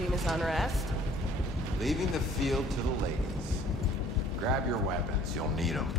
Team is on rest. Leaving the field to the ladies. Grab your weapons, you'll need them.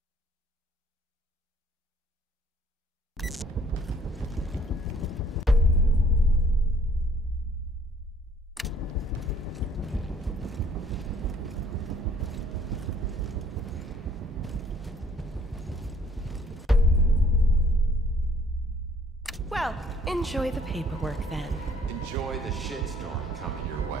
Well, enjoy the paperwork then. Enjoy the shitstorm coming your way.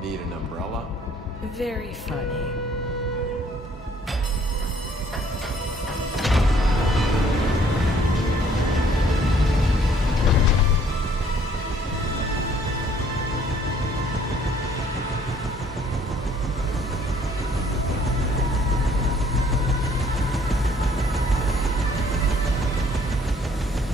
Need an umbrella? Very funny.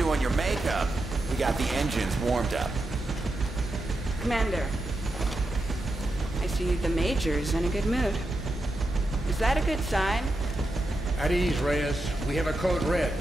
While you doing your makeup, we got the engines warmed up. Commander, I see the Major's in a good mood. Is that a good sign? At ease, Reyes. We have a code red,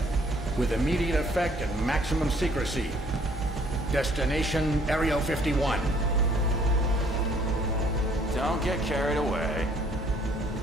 with immediate effect and maximum secrecy. Destination Area 51. Don't get carried away.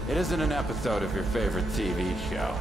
It isn't an episode of your favorite TV show.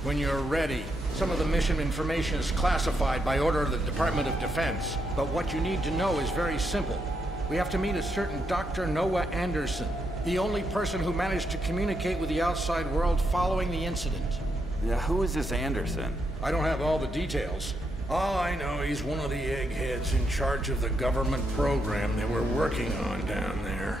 When you're ready, some of the mission information is classified by order of the Department of Defense. But what you need to know is very simple. We have to meet a certain Dr. Noah Anderson, the only person who managed to communicate with the outside world following the incident. Yeah, who is this Anderson? I don't have all the details. All I know, he's one of the eggheads in charge of the government program they were working on down there.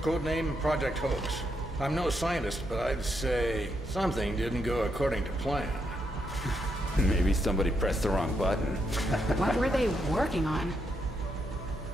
Codename Project Hoax. I'm no scientist, but I'd say something didn't go according to plan. Maybe somebody pressed the wrong button. What were they working on?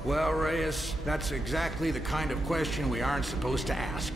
Well, Reyes, that's exactly the kind of question we aren't supposed to ask.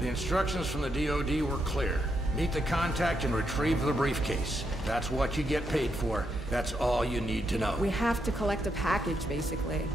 The instructions from the DoD were clear. Meet the contact and retrieve the briefcase. That's what you get paid for. That's all you need to know. We have to collect a package, basically.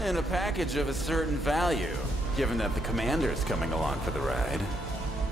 And a package of a certain value, given that the commander is coming along for the ride.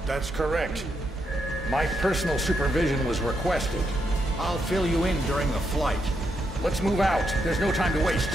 That's correct. My personal supervision was requested. I'll fill you in during the flight. Let's move out. There's no time to waste.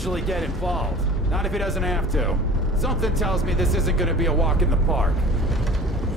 Usually get involved. Not if he doesn't have to. Something tells me this isn't gonna be a walk in the park.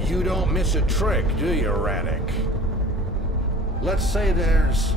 You don't miss a trick, do you, Radek? Let's say there's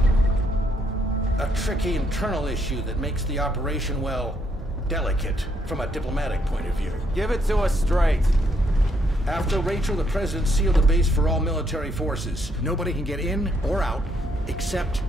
a tricky internal issue that makes the operation, well, delicate from a diplomatic point of view. Give it to us straight. After Rachel, the president sealed the base for all military forces. Nobody can get in or out except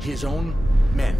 his own men.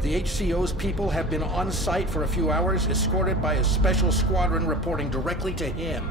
The HCO's people have been on site for a few hours, escorted by a special squadron reporting directly to him.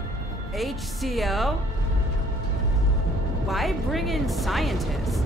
HCO? Why bring in scientists?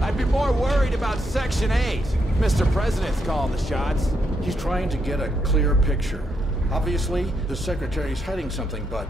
I'd be more worried about Section 8. Mr. President's calling the shots. He's trying to get a clear picture. Obviously, the secretary's hiding something, but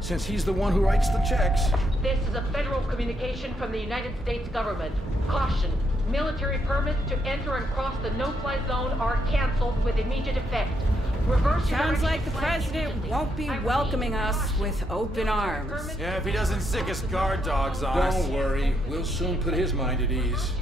since he's the one who writes the checks, This is a federal communication from the United States government. Caution. Military permits to enter and cross the no-fly zone are canceled with immediate effect. Reverse Sounds like the president immediately. won't be I welcoming us with open arms. Yeah, if he doesn't enter sick his guard dogs zone on are us. don't worry, we'll soon put his mind at ease.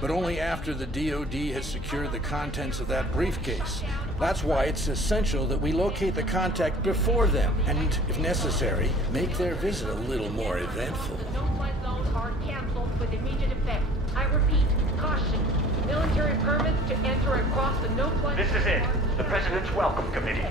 But only after the DoD has secured the contents of that briefcase. That's why it's essential that we locate the contact before them, and, if necessary, make their visit a little more eventful. The no-fly zones are canceled with immediate effect. I repeat, caution. Military permits to enter and cross the no-fly This is it. The President's Welcome Committee.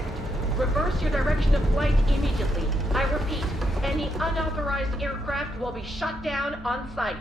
Reverse your direction of flight immediately. I repeat, any unauthorized aircraft will be shut down on sight.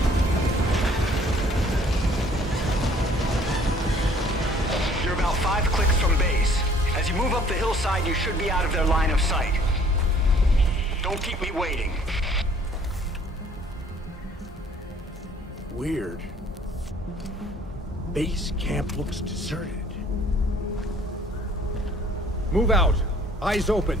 Move out. Eyes open.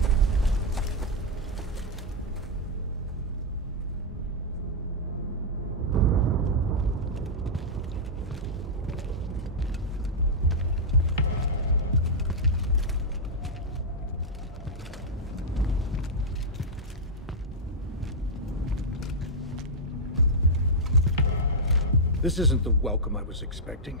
This isn't the welcome I was expecting.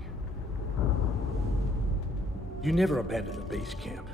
You never abandoned the base camp.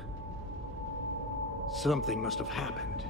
Something must have happened.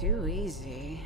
Too easy.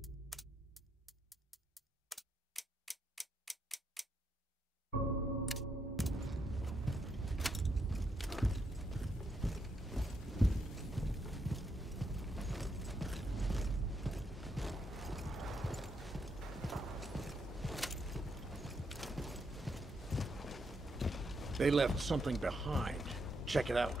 They left something behind. Check it out.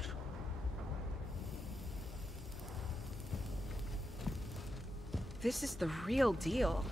This is the real deal.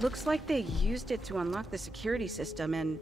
Looks like they used it to unlock the security system and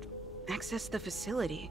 access the facility.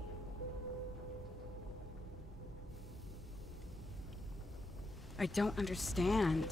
I don't understand.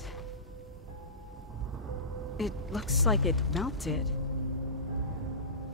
It looks like it melted.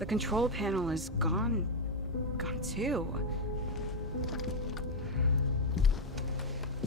The control panel is gone... gone too.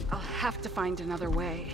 I'll have to find another way.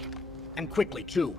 And quickly, too.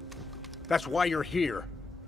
That's why you're here.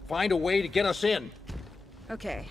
Find a way to get us in. Okay.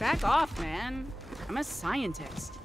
Back off, man. I'm a scientist.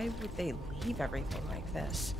Why would they leave everything like this?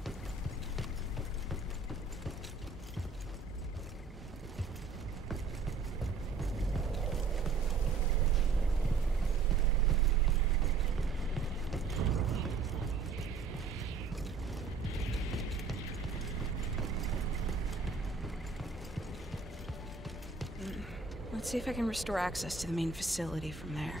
Let's see if I can restore access to the main facility from there.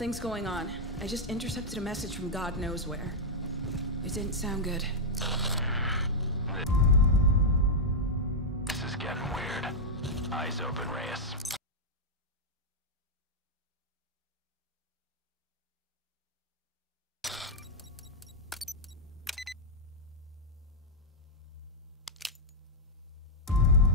Something's going on. I just intercepted a message from God knows where. It didn't sound good.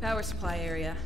Power supply area.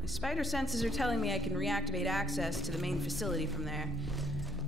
My spider senses are telling me I can reactivate access to the main facility from there.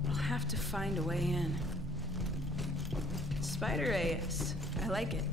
I'll have to find a way in. Spider AS. I like it.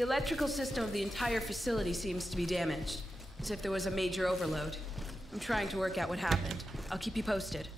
The electrical system of the entire facility seems to be damaged, as if there was a major overload. I'm trying to work out what happened. I'll keep you posted.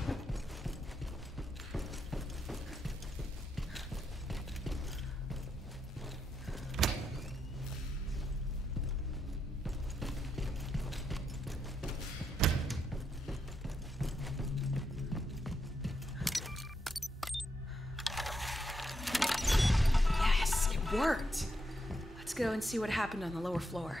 Let's go and see what happened on the lower floor.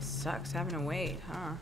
Sucks having to wait, huh?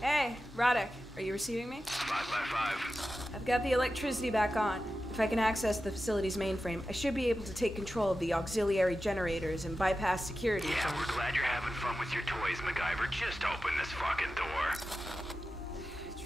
Hey, Roddick, are you receiving me? Five by five. I've got the electricity back on. If I can access the facility's mainframe, I should be able to take control of the auxiliary generators and bypass security. Yeah, we're glad you're having fun with your toys, MacGyver. Just open this fucking door.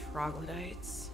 Troglodytes.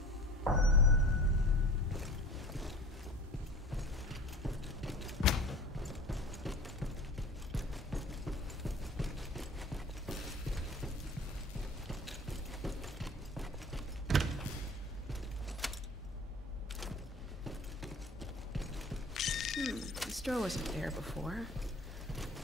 Hmm, this door wasn't there before.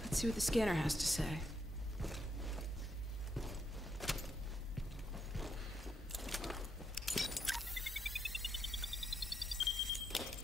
Let's see what the scanner has to say.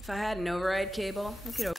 If I had an override cable, I could.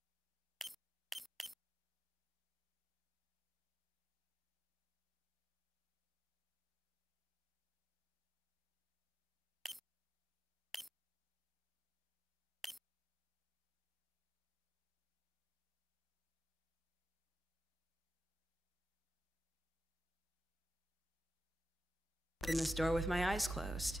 Open this door with my eyes closed.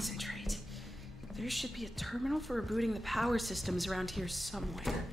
Concentrate. There should be a terminal for rebooting the power systems around here somewhere.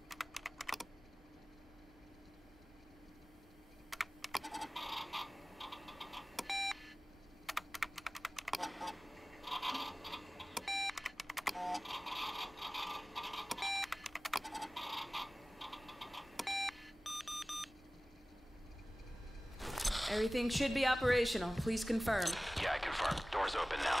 Everything should be operational. Please confirm. Yeah, I confirm. Door's open now.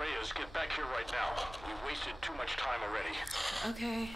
Reyes, get back here right now. We wasted too much time already. Okay.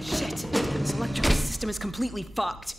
Shit! This electrical system is completely fucked.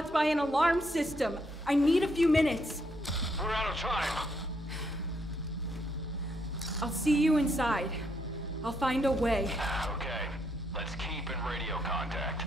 Blocked by an alarm system. I need a few minutes. We're out of time. I'll see you inside. I'll find a way. Okay, let's keep in radio contact.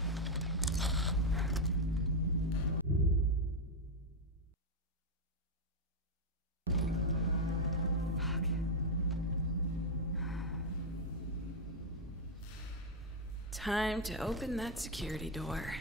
Time to open that security door.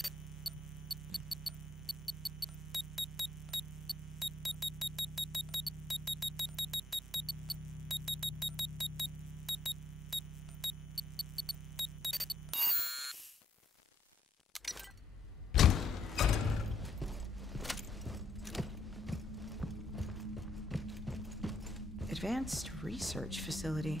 Advanced research facility.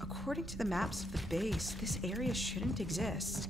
According to the maps of the base, this area shouldn't exist.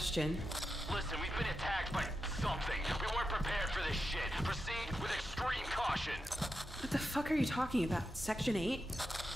Question. Listen, we've been attacked by something. We weren't prepared for this shit. Proceed with extreme caution. What the fuck are you talking about? Section 8?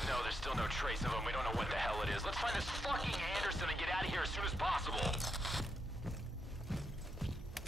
No, there's still no trace of him. We don't know what the hell it is. Let's find this fucking Anderson and get out of here as soon as possible.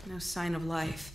No sign of life.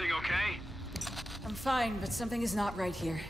Everything okay? I'm fine, but something is not right here.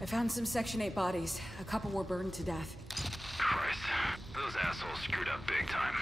I found some Section 8 bodies. A couple were burned to death. Christ, those assholes screwed up big time.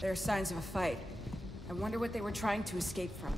There are signs of a fight. I wonder what they were trying to escape from.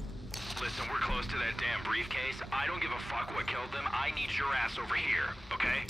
Listen, we're close to that damn briefcase. I don't give a fuck what killed them. I need your ass over here, okay?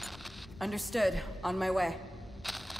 Understood. On my way.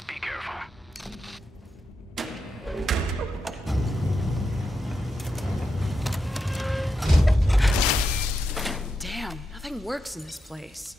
Be careful. Damn, in this place.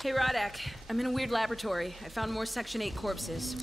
Hey, Radek. I'm in a weird laboratory. I found more Section 8 corpses.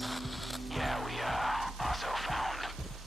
Yeah, we, uh, also found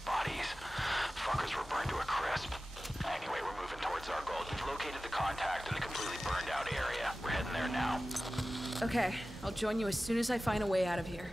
bodies. Fuckers were burned to a crisp. Anyway, we're moving towards our goal. You've located the contact in a completely burned out area. We're heading there now. Okay, I'll join you as soon as I find a way out of here.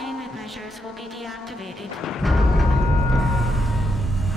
Containment measures will be deactivated.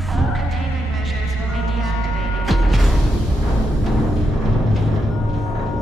All containment measures will be deactivated.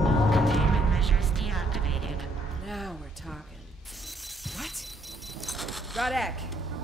All containment measures deactivated. Now we're talking. What? Radek!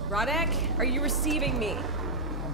Radek? Are you receiving me?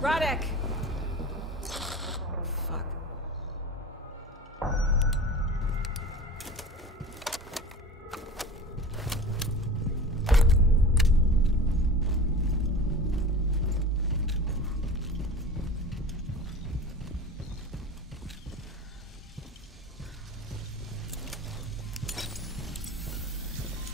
Radek!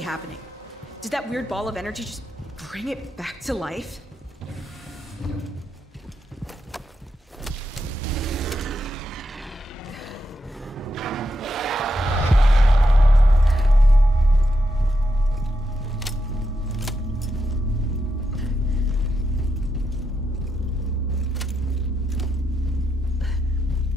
Happening. Did that weird ball of energy just bring it back to life?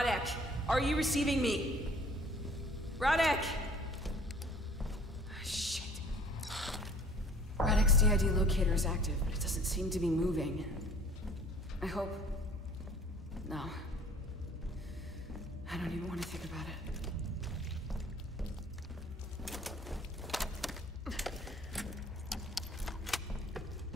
Radek, are you receiving me? Radek! Shit. Radek's DID locator is active, but it doesn't seem to be moving.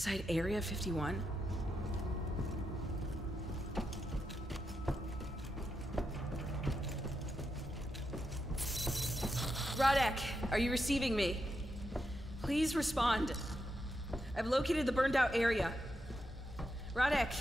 Inside Area 51? Radek, are you receiving me? Please respond. I've located the burned out area. Radek,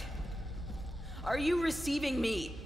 are you receiving me?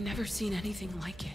Never seen anything like it.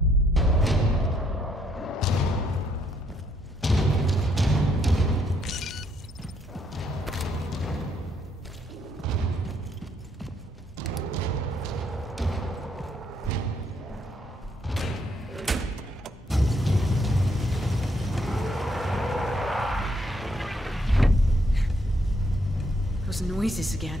Noises again.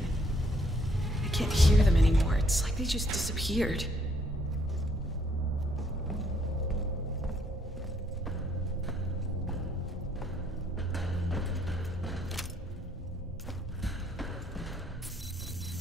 I can't hear them anymore. It's like they just disappeared.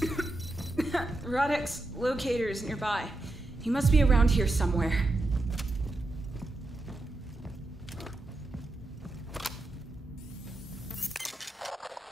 Radek's locator is nearby. He must be around here somewhere.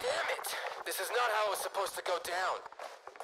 Damn it! This is not how it was supposed to go down.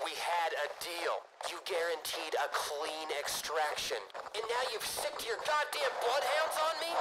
We had a deal. You guaranteed a clean extraction. And now you've sicked your goddamn bloodhounds on me?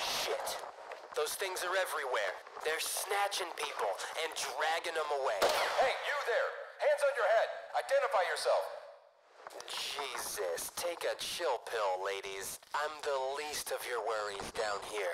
Shit. Those things are everywhere. They're snatching people and dragging them away. Hey, you there! Hands on your head! Identify yourself! Jesus, take a chill pill, ladies. I'm the least of your worries down here.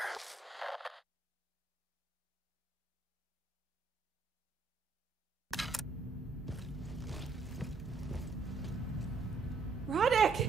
Radek!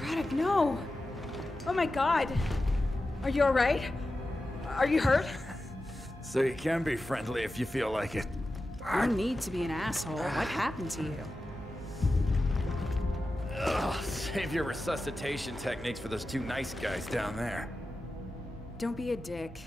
Radek, no! Oh my god! Are you alright? Are you hurt? So you can be friendly if you feel like it. No need to be an asshole. What happened to you? Ugh, save your resuscitation techniques for those two nice guys down there. Don't be a dick.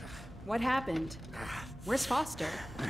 What happened? Where's Foster?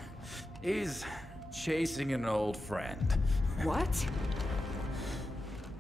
He's chasing an old friend. What?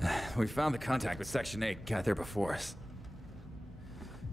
We found the contact with Section 8 got there before us.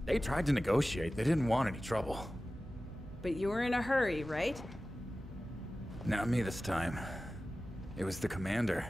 They tried to negotiate. They didn't want any trouble. But you were in a hurry, right? Not me this time. It was the commander.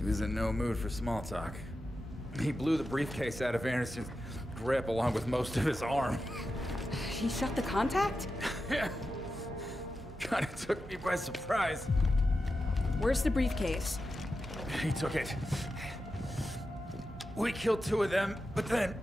He was in no mood for small talk. He blew the briefcase out of Anderson's grip along with most of his arm. He shut the contact? yeah. Kinda took me by surprise. Where's the briefcase? He took it. We killed two of them, but then...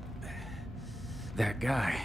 That guy...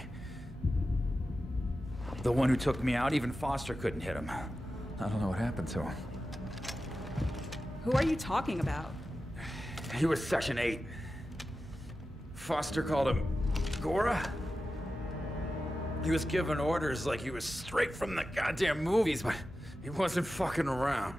The one who took me out, even Foster couldn't hit him. I don't know what happened to him. Who are you talking about? He was Section 8. Foster called him Gora? He was giving orders like he was straight from the goddamn movies, but he wasn't fucking around.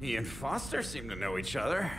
He and Foster seemed to know each other.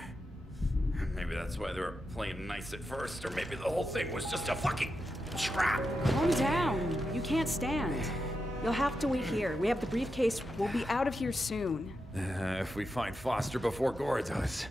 Maybe that's why they were playing nice at first, or maybe the whole thing was just a fucking trap. Calm down. You can't stand. You'll have to wait here. We have the briefcase. We'll be out of here soon. Uh, if we find Foster before Gora does.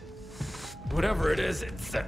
Whatever it is, it's a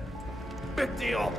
big deal.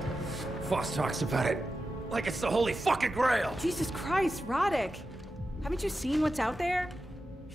Foss talks about it like it's the holy fucking grail. Jesus Christ, Radek! Haven't you seen what's out there?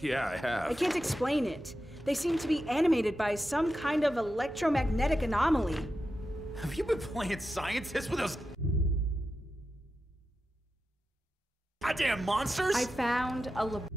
Yeah, I have. I can't explain it. They seem to be animated by some kind of electromagnetic anomaly. Have you been playing scientist with those goddamn monsters? I found a lab-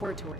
laboratory.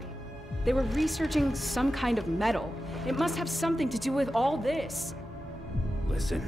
They were researching some kind of metal. It must have something to do with all this. Listen.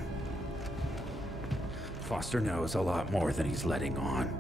Foster knows a lot more than he's letting on.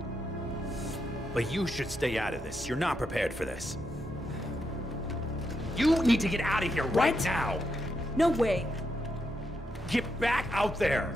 But you should stay out of this. You're not prepared for this. You need to get out of here right What? now. No way. Get back out there.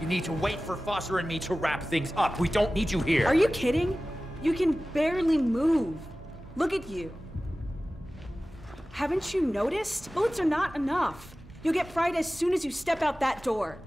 You need to wait for Foster and me to wrap things up. We don't need you here. Are you kidding? You can barely move. Look at you. Haven't you noticed? Bullets are not enough. You'll get fried as soon as you step out that door.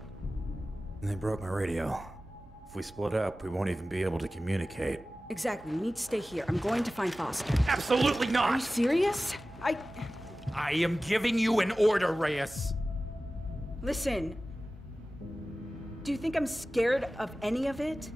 They broke my radio. If we split up, we won't even be able to communicate. Exactly. You need to stay here. I'm going to find Foster. Absolutely not! Are you serious? I. I am giving you an order, Reyes. Listen. Do you think I'm scared of any of it?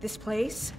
This place?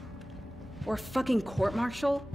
Or a fucking court martial?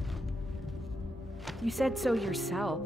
You said so yourself.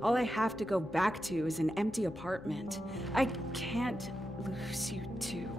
All I have to go back to is an empty apartment. I can't lose you too.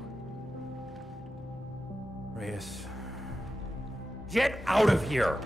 Reyes. Get out of here!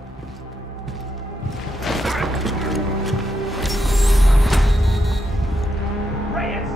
Reyes!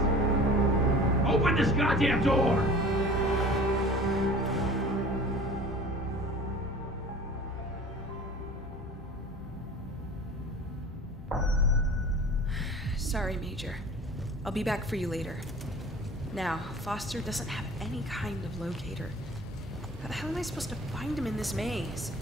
Open this goddamn door! Sorry, Major. I'll be back for you later. Now, Foster doesn't have any kind of locator. How the hell am I supposed to find him in this maze?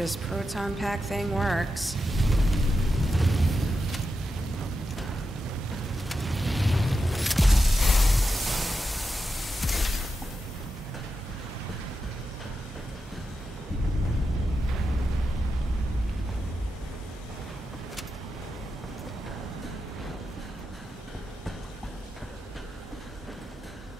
This proton pack thing works.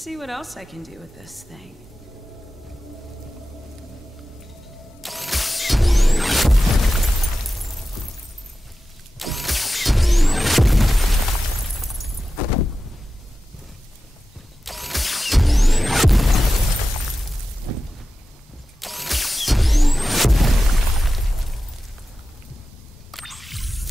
See what else I can do with this thing.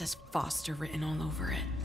Has Foster written all over it.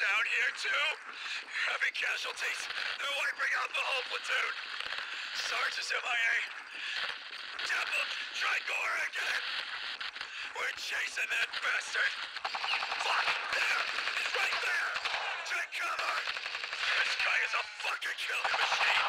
Down here too? Having casualties. They're wiping out the whole platoon. Sarge is MIA. Temple, try Gora again. We're chasing that bastard. Fuck, there! He's right there! Take cover! This guy is a fucking killing machine!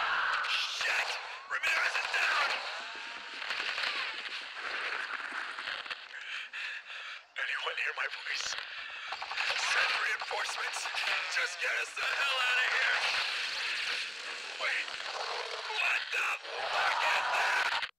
Shit! Ramirez is down! Anyone hear my voice? Send reinforcements! Just get us the hell out of here! Wait! What the fuck is that?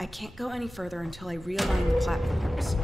I can't go any further until I realign the platforms.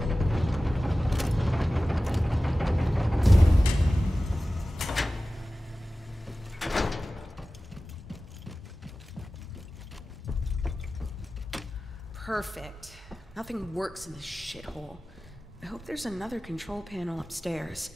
Perfect. Nothing works in this shithole. I hope there's another control panel upstairs.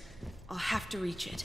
I'll have to reach it.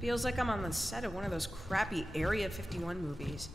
Feels like I'm on the set of one of those crappy Area 51 movies.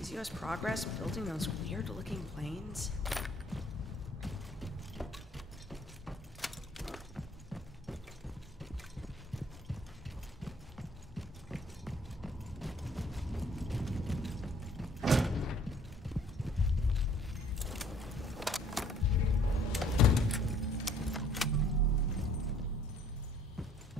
Is US Progress building those weird looking planes?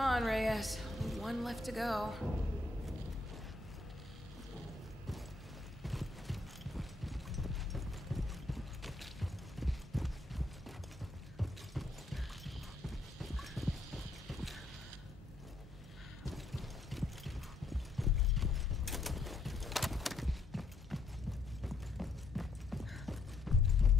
Come on, Reyes. One left to go.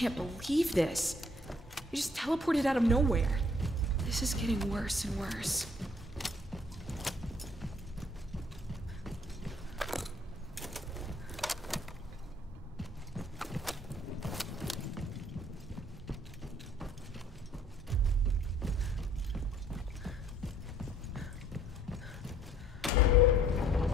Can't believe this. You just teleported out of nowhere. This is getting worse and worse.